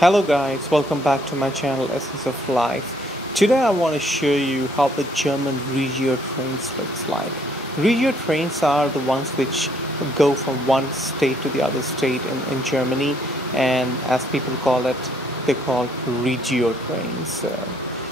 Hello guys, welcome back to my channel Essence of Life. Today I want to show you how the German Regio trains looks like. Regio trains are the ones which go from one state to the other state in, in Germany and as people call it, they call Regio trains. So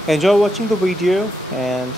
enjoy watching the video and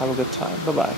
have a good time. Bye bye.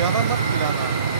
Yalan bak silahına.